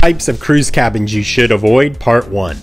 Types of cruise cabins you should avoid, Part 1.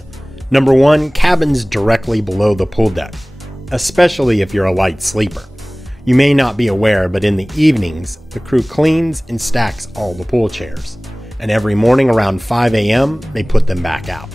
Number 1 Cabins directly below the pool deck, especially if you're a light sleeper. You may not be aware, but in the evenings, the crew cleans and stacks all the pool chairs, and every morning around 5 a.m., they put them back out.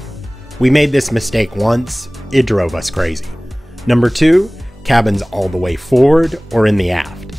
We made this mistake once, it drove us crazy. Number 2 Cabins all the way forward or in the aft.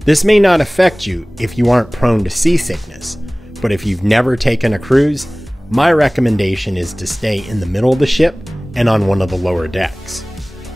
This may not affect you if you aren't prone to seasickness but if you've never taken a cruise, my recommendation is to stay in the middle of the ship and on one of the lower decks.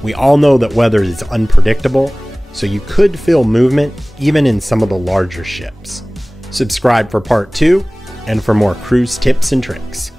We all know that weather is unpredictable, so you could feel movement even in some of the larger ships. Subscribe for part 2 and for more cruise tips and tricks.